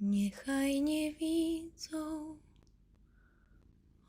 Niechaj nie widzą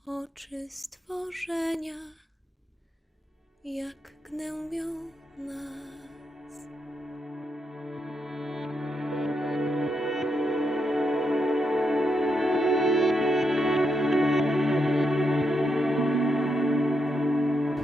oczy stworzenia,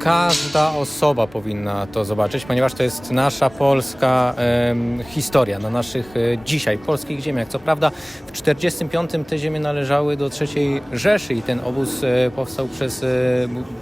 Każda osoba powinna to zobaczyć, ponieważ to jest nasza polska em, historia. Na naszych e, dzisiaj polskich ziemiach. Co prawda w 1945 te ziemie należały do III Rzeszy i ten obóz e, powstał przez, e,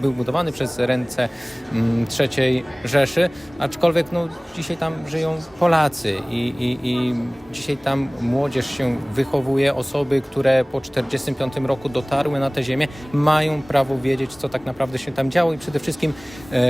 był budowany przez ręce mm, III Rzeszy, aczkolwiek no, dzisiaj tam żyją Polacy i, i, i dzisiaj tam młodzież się wychowuje, osoby, które po 1945 roku dotarły na te ziemię, mają prawo wiedzieć, co tak naprawdę się tam działo i przede wszystkim e,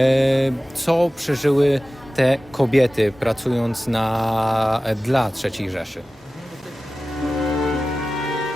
co przeżyły te kobiety pracując na, dla III Rzeszy.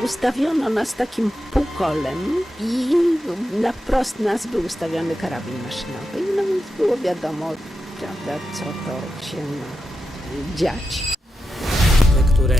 Ustawiono nas takim półkolem i na wprost nas był ustawiony karabin maszynowy. No więc było wiadomo, prawda, co to się ma dziać. te, które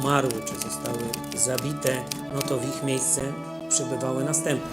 umarły czy zostały zabite, no to w ich miejsce przybywały następne.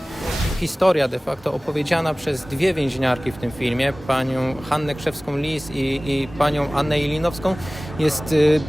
Historia de facto opowiedziana przez dwie więźniarki w tym filmie, panią Hannę Krzewską-Lis i, i panią Annę Ilinowską, jest y,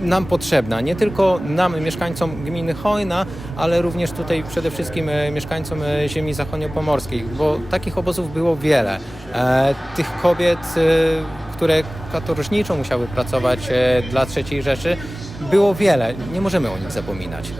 nam potrzebna. Nie tylko nam, mieszkańcom gminy Chojna, ale również tutaj przede wszystkim e, mieszkańcom e, ziemi zachodniopomorskiej, bo takich obozów było wiele. E, tych kobiet, e, które katorżniczo musiały pracować e, dla III Rzeszy, było wiele. Nie możemy o nich zapominać.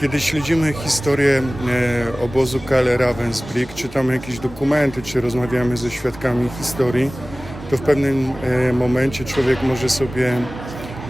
Kiedy śledzimy historię e, obozu KL Ravensbrück, czytamy jakieś dokumenty, czy rozmawiamy ze świadkami historii, to w pewnym e, momencie człowiek może sobie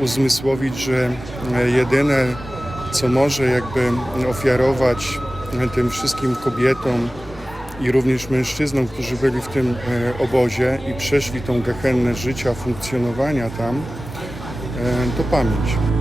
uzmysłowić, że e, jedyne, co może jakby ofiarować tym wszystkim kobietom i również mężczyznom, którzy byli w tym obozie i przeszli tą gehennę życia, funkcjonowania tam, to pamięć.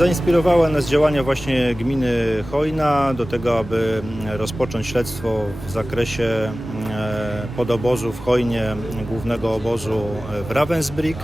Zainspirowały nas działania właśnie gminy Chojna do tego, aby rozpocząć śledztwo w zakresie e, podobozu w Chojnie, głównego obozu w Ravensbrück.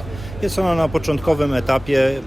Jest ono na początkowym etapie.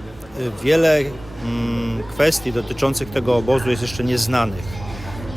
Wiele mm, kwestii dotyczących tego obozu jest jeszcze nieznanych.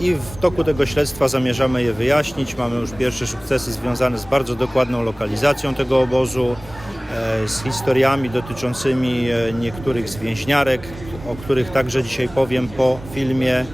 I w toku tego śledztwa zamierzamy je wyjaśnić. Mamy już pierwsze sukcesy związane z bardzo dokładną lokalizacją tego obozu, e, z historiami dotyczącymi e, niektórych z więźniarek, o których także dzisiaj powiem po filmie. E,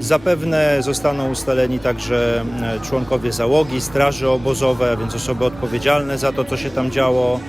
Zapewne zostaną ustaleni także e, członkowie załogi, straży obozowe, więc osoby odpowiedzialne za to, co się tam działo.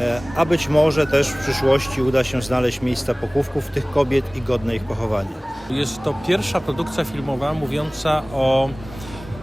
E, A być może też w przyszłości uda się znaleźć miejsca pochówków tych kobiet i godne ich pochowanie. Jest to pierwsza produkcja filmowa mówiąca o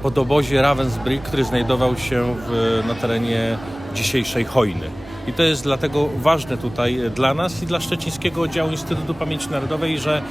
podobozie Ravensbrück, który znajdował się w, na terenie dzisiejszej Chojny. I to jest dlatego ważne tutaj dla nas i dla Szczecińskiego Oddziału Instytutu Pamięci Narodowej, że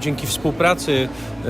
dzięki współpracy e,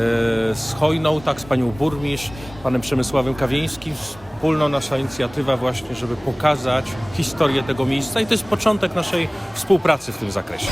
z Chojną, tak z panią burmistrz, panem Przemysławem Kawieńskim, wspólna nasza inicjatywa właśnie, żeby pokazać historię tego miejsca i to jest początek naszej współpracy w tym zakresie.